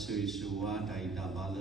ဆွေဆွဝါတိုင်တာပါလ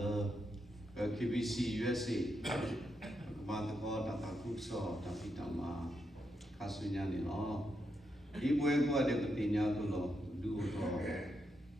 KBC USA ကဘာတကောတတာကုဆောတပိတမခါဆွညာနေလောဒီပွဲကွာတဲ့ပညာတို့လောဒူတော့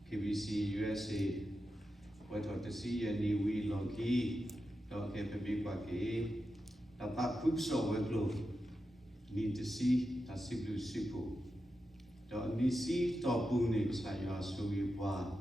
KBC USA ဝတ်တော်တစီယနီဝီလော်ကီတော့ကေပပိကွာကေတတာကုဆောဝဲကလို့ဒီတစီတစီဘလူစီပိုတော့ဒီစီတော့ပူနေဆာယာဆူဝီပွားဝဲတတာကုဆောဝဲကလို့ခုနကဘာမှုပါလာတဲ့ပါ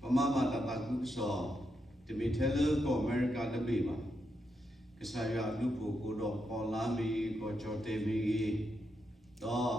ပမမတတာကုဆောတမီထဲလကိုအမေရိကတပေပါကစားရလူပုကိုတော့ပေါ်လာမီကိုချောတေမီတော့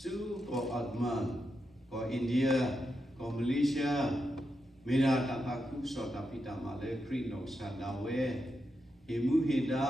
စုကိုအတ်မန်ကိုအိန္ဒိယကိုမလေးရှားမေရာတတာကုဆောတပိတမလေခရီနိုဆန်ဒါဝဲဟေမူဟေဒါ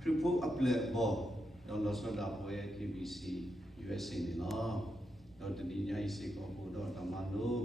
ခရပုအပလက်ဘော တော့လောဆောဒါပွဲ KBC USA နေနော်တော့တတိညာဤစေကောဘုဒ္ဓတမန်လို့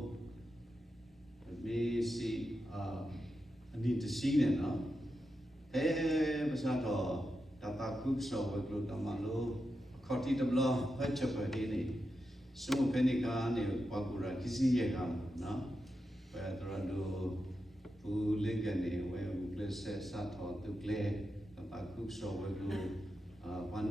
မေစီအာအနိတရှိနေနော်အဲပစတော့တတာကုဆောဝဲကလို့တမန်လို့ခေါတိတဘလဖက်ချက်ပဲဒီနေစုံဖဲနေကနေပကူရာကစီရဲ့ကနော်ဘယ်တော့လို့ဘူလင်ကနေဝဲဘူကလဆက်စတ်တော်သူကလေတတာကုဆောဝဲကလို့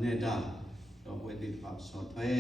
အာပန်နေတာတော့ဝဲဒီဖတ်ဆော့ဖဲ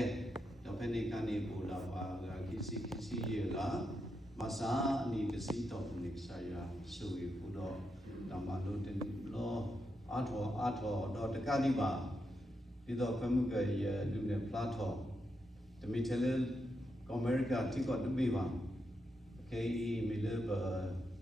တော့ဖဲနေကနေပူလာပါကစီကစီရဲ့ကမစာနီကစီတော့နိဆာယာဆိုရဖူတော့တမန်လို့တင်လို့အာထောအာထောတော့တကတိပါဒီတော့ဖမှုကရလူနဲ့ဖလာထောတမီတယ်ကောအမေရိကတိကောတပိပါကေမီလဘ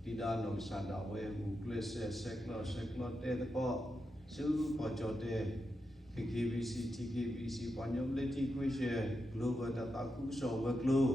ဒီဒါနောဆန်ဒါဝဲဘူကလစ်ဆက်ဆက်ကလောဆက်ကလောတဲ့တော့စူပေါ်ချောတဲ့ KKBC TKBC ပညုံလက်တီခွေရှယ် Global Data ခုဆောဝဲကလို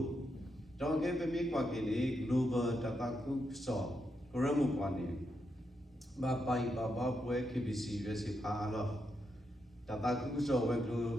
တော့ကေပမီကွာကိနေ Global Data ခုဆောကရမှုကွာနေဘာပိုင်ဘာဘာပွဲ KBC ရစီဖာလော Data ခုဆောဝဲကလို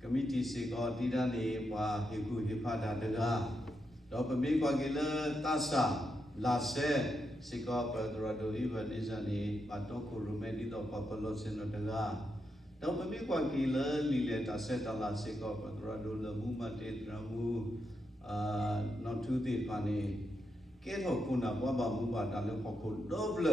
committee စေကောတီဒါနေပွာဟေကူဟေဖာတာတကားတော့ပမီကွာကိလ တဆာလာဆေစေကောပဒရဒိုဤဝနိဇာနေဘတ်တော့ကိုရမဲဒီတော့ပပလောစင်တကားတော့မမေကွာကီလလီလေတာဆက်တလာစေကောပဒရဒိုလမူမတေဒရမူအာနော်သူတိပါနေကဲတော့ခုနဘဝမူပါတာလေဖို့ကိုဒဘလ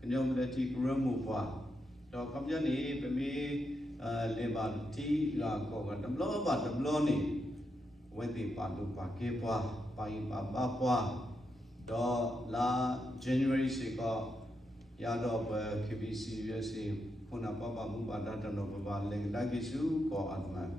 ကညောမလက်တီကရမူပွားတော့ကံပြနေပမေအာလေဘာတီလာကောကတဘလောပါတဘလောနေဝဲတိပါလူပါကေပွားပိုင်ပါပါပွားတော့လာ January စေကောရတော့ဘ KBC USA ခုနပပမှုပါဒတနောပပလေဒါကိစု ကောအတ်မန်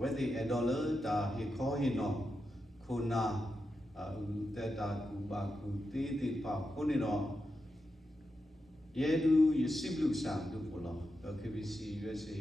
ဝဲတိအဒေါ်လာတာဟေခေါ်ဟိနောခုနာအတက်တာကူပါကူတေးတေးပါခုနေတော့ယေဒူယစိဘလူဆန်ဒူပိုလာ KBC USA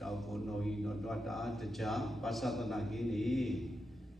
တောက်ဖို့နော်ဤနော်တော့တာတကြပါသဒနာကိနေ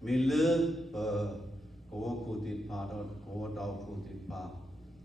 မေလဘကိုကိုတိပါတော့ကိုတောက်ဖို့တိပါ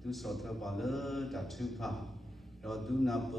သူစောထပါလေတထုပါ တော့သူနာပ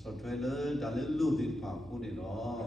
စောထွဲလေဒါလေလူတိပါကိုနေတော့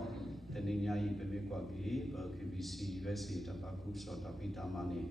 တနင်္ညာရီပဲပဲကွာကြီး KBC USA တပါခုစောတပိတာမနေ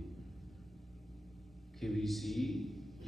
KBC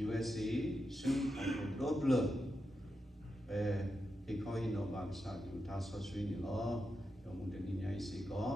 USA စုဒဘလအဲဒီခေါ်ရင်တော့ဘာသာသူဒါဆော့ဆွေးနေလို့တော့မူတနင်္ညာရီစီကော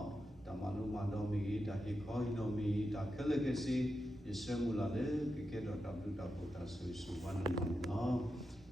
တမနုမတော်မီဒါဟေခေါ်ရင်တော့မီဒါခလကစီယစမူလာလေကကေတော့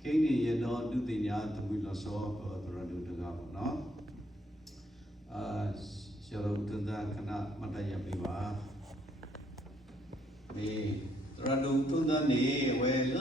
တပုတပုတာဆွေးစုဝန်နော်ကိန်းနေရတော့ဒုတိယသမီးလို့ဆိုတော့ဒရဒုတကားပေါ့နော်အာရှရုံတန်တာခဏမတရပြပါမေဒရဒုတုန်ဒနေဝဲလ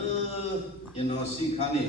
ယနောစီခါနေ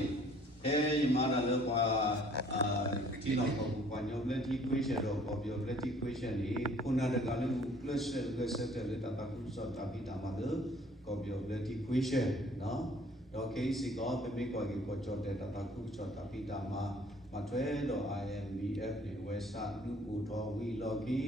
အဲယမာရလကွာအာဒီတော့ပေါ့ကွာညောလက်တီ question တော့ပေါ့ပြောလက်တီ question နေခုနတကလည်း plus plus တဲ့လက်တာကုစောတာပိတာမှာလို့ကောပြောလက်တီ question နော် တော့ case ကပမေကွာကေကိုချောတဲ့တာကုစောတာပိတာမှာမထွဲတော့ IMBF နေဝဲစာလူကိုတော်ဝီလော်ကီ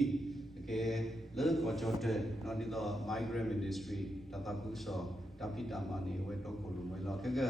တကယ်လေကိုချောတဲ့နော်ဒီတော့ migrant ministry တာကုစောတာပိတာမှာနေဝဲတော့ကိုလူမလော်ကက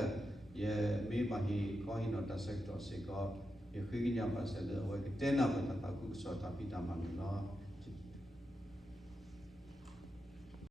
ye me mahi coin or sector se ko ye khigi nya pa se le we ke tena pa ta ku so ta pi ta ma no